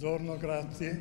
Buongiorno, grazie.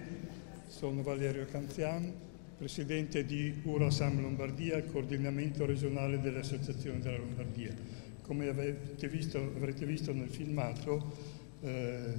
Sono Valerio Canzian, presidente di URASAM Lombardia, il coordinamento regionale delle associazioni della Lombardia. Come avete visto, avrete visto nel filmato, eh,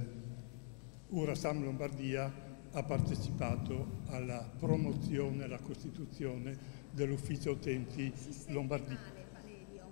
URASAM Lombardia ha partecipato alla promozione e alla costituzione dell'ufficio utenti Lombardia.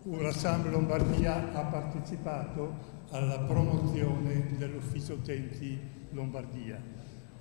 URASAM Lombardia ha partecipato alla promozione dell'ufficio utenti Lombardia.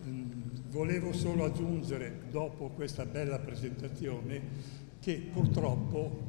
Mm, volevo solo aggiungere, dopo questa bella presentazione, che purtroppo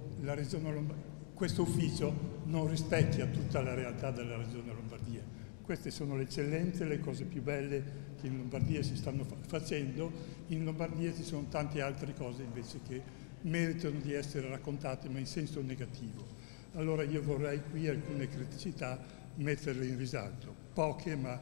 questo ufficio non rispecchia tutta la realtà della Regione Lombardia. Queste sono le eccellenze, le cose più belle che in Lombardia si stanno facendo. In Lombardia ci sono tante altre cose invece che meritano di essere raccontate, ma in senso negativo. Allora io vorrei qui alcune criticità metterle in risalto, poche ma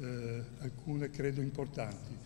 eh, alcune credo importanti.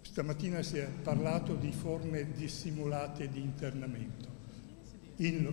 Stamattina si è parlato di forme dissimulate di internamento. In...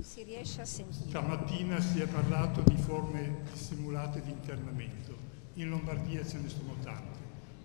si riesce a sentire. Stamattina si è parlato di forme dissimulate di internamento. In Lombardia ce ne sono tante.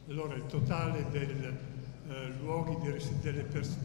Allora il totale dei eh, luoghi di delle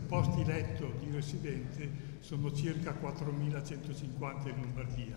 posti letto di residente sono circa 4.150 in Lombardia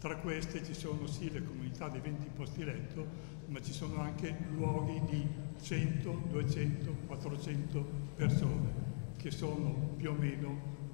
tra queste ci sono sì le comunità dei 20 posti letto, ma ci sono anche luoghi di 100, 200, 400 persone, che sono più o meno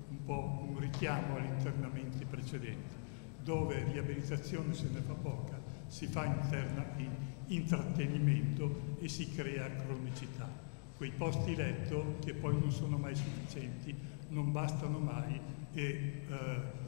un po' un richiamo agli internamenti precedenti, dove riabilitazione se ne fa poca, si fa interna in intrattenimento e si crea cronicità. Quei posti letto, che poi non sono mai sufficienti, non bastano mai e eh,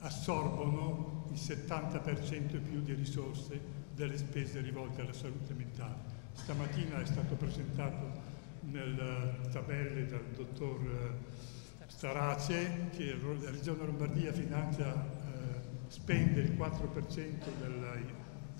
assorbono il 70% e più di risorse delle spese rivolte alla salute mentale. Stamattina è stato presentato nelle tabelle dal dottor eh, Starace che la Regione Lombardia financia, eh, spende il 4% della,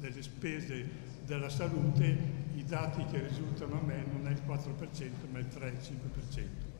delle spese della salute, i dati che risultano a me non è il 4% ma il 3-5%.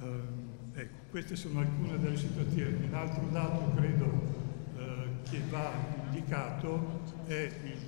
Um, ecco, queste sono alcune delle situazioni. Un altro dato credo eh, che va indicato è il,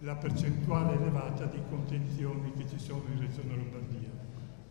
la percentuale elevata di contenzioni che ci sono in Regione Lombardia.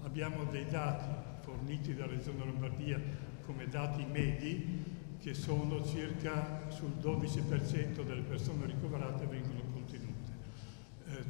Abbiamo dei dati forniti dalla Regione Lombardia come dati medi che sono circa sul 12% delle persone ricoverate vengono contenute. Eh,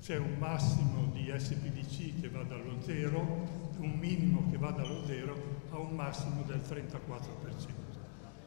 c'è un massimo di SPDC che va dallo 0 un minimo che dallo 0 a un massimo del 34%.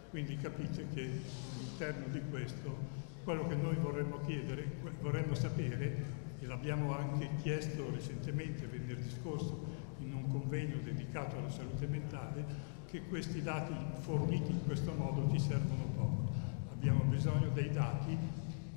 Quindi capite che all'interno di questo quello che noi vorremmo chiedere, vorremmo sapere, e l'abbiamo anche chiesto recentemente, venerdì scorso, in un convegno dedicato alla salute mentale, che questi dati forniti in questo modo ci servono poco. Abbiamo bisogno dei dati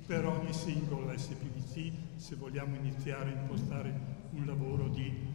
per ogni singolo SPDC se vogliamo iniziare a impostare un lavoro di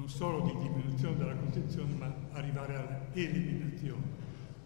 non solo di diminuzione della contenzione, ma arrivare all'eliminazione.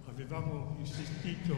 Avevamo insistito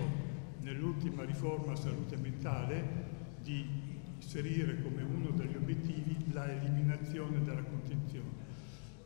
nell'ultima riforma salute mentale di inserire come uno degli obiettivi la eliminazione della contenzione.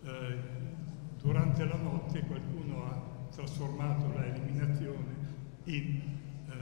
Eh, durante la notte qualcuno ha trasformato la eliminazione in eh,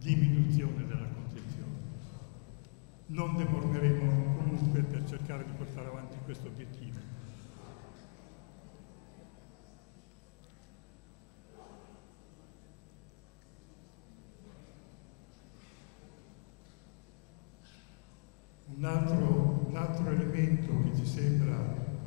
diminuzione della contenzione. Non demorneremo comunque per cercare di portare avanti questo obiettivo. Un altro, un altro, elemento che ci sembra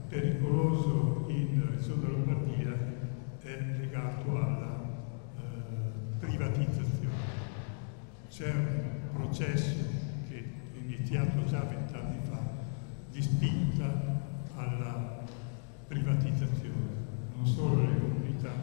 pericoloso in Regione Lombardia è legato alla eh, privatizzazione. C'è un processo che è iniziato già vent'anni fa di spinta alla privatizzazione, non solo le comunità,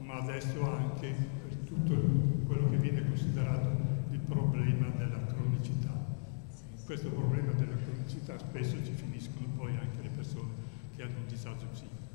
ma adesso anche per tutto quello che viene considerato il problema della questo problema della cronicità spesso ci finiscono poi anche le persone che hanno un disagio psichico.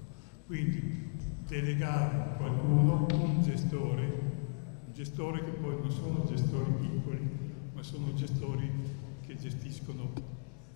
Quindi delegare qualcuno, un gestore, un gestore che poi non sono gestori piccoli, ma sono gestori che gestiscono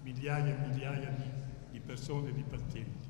migliaia e migliaia di, di persone, di pazienti,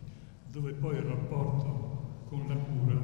dove poi il rapporto con la cura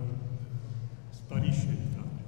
sparisce di fatto.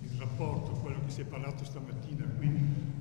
Il rapporto, quello che si è parlato stamattina qui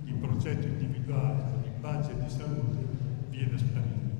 di progetto individuale, di budget di salute, viene a sparire.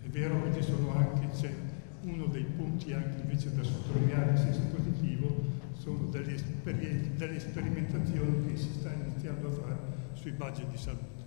È vero che ci sono anche, c'è uno dei punti anche invece da sottolineare in senso positivo, sono delle, delle sperimentazioni che si sta iniziando a fare sui budget di salute.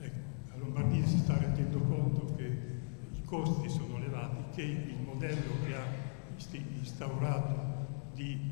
Ecco, a Lombardia si sta rendendo conto che i costi sono elevati, che il modello che ha instaurato di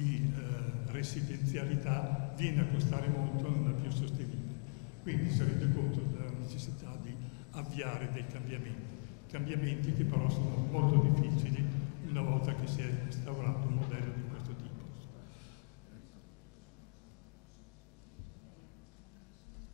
di eh, residenzialità viene a costare molto, non è più sostenibile. Quindi si rende conto della necessità di avviare dei cambiamenti, cambiamenti che però sono molto difficili una volta che si è instaurato un modello di questo tipo.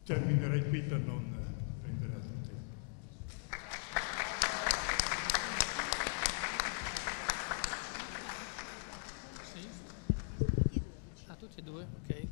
Terminerei qui per non prendere altro tempo. Sì? Ah, tutti e due? Ok.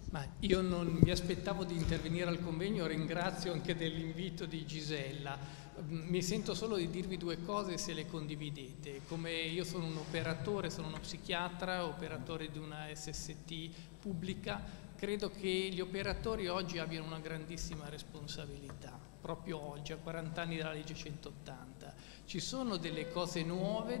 Ma io non mi aspettavo di intervenire al convegno, ringrazio anche dell'invito di Gisella mi sento solo di dirvi due cose se le condividete. Come io sono un operatore, sono uno psichiatra, operatore di una SST pubblica, credo che gli operatori oggi abbiano una grandissima responsabilità, proprio oggi, a 40 anni dalla legge 180. Ci sono delle cose nuove,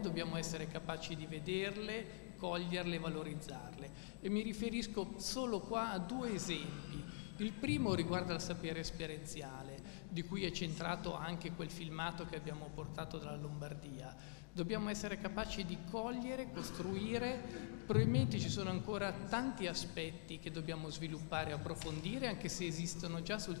dobbiamo essere capaci di vederle, coglierle, valorizzarle. E mi riferisco solo qua a due esempi. Il primo riguarda il sapere esperienziale di cui è centrato anche quel filmato che abbiamo portato dalla Lombardia. Dobbiamo essere capaci di cogliere, costruire, probabilmente ci sono ancora tanti aspetti che dobbiamo sviluppare approfondire, anche se esistono già sul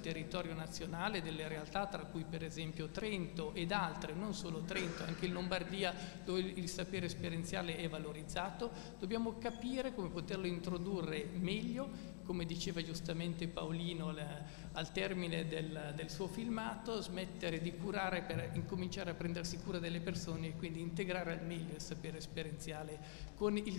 territorio nazionale delle realtà, tra cui per esempio Trento ed altre, non solo Trento, anche in Lombardia dove il sapere esperienziale è valorizzato, dobbiamo capire come poterlo introdurre meglio, come diceva giustamente Paolino, la, al termine del, del, suo filmato smettere di curare per incominciare a prendersi cura delle persone e quindi integrare al meglio il sapere esperienziale con il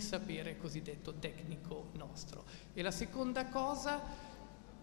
sapere cosiddetto tecnico nostro. E la seconda cosa,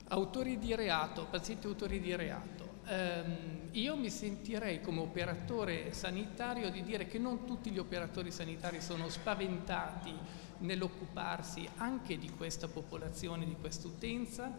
autori di reato, pazienti autori di reato. Um, io mi sentirei come operatore sanitario di dire che non tutti gli operatori sanitari sono spaventati nell'occuparsi anche di questa popolazione, di questa utenza,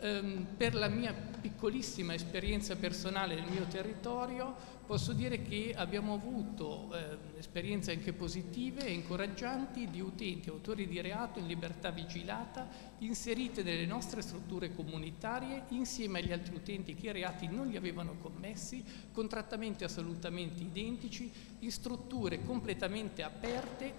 ehm, per la mia piccolissima esperienza personale nel mio territorio posso dire che abbiamo avuto eh, esperienze anche positive e incoraggianti di utenti, autori di reato in libertà vigilata, inserite nelle nostre strutture comunitarie insieme agli altri utenti che i reati non li avevano commessi, con trattamenti assolutamente identici, in strutture completamente aperte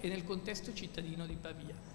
e nel contesto cittadino di Pavia.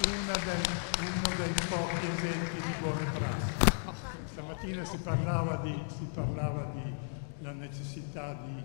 Del, uno dei pochi esempi di buone prassi. Stamattina si parlava, di, si parlava di la necessità di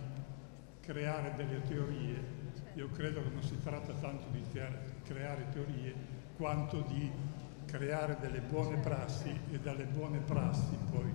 creare delle teorie. Io credo che non si tratta tanto di creare teorie quanto di creare delle buone prassi e dalle buone prassi poi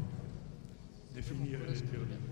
definire le teorie.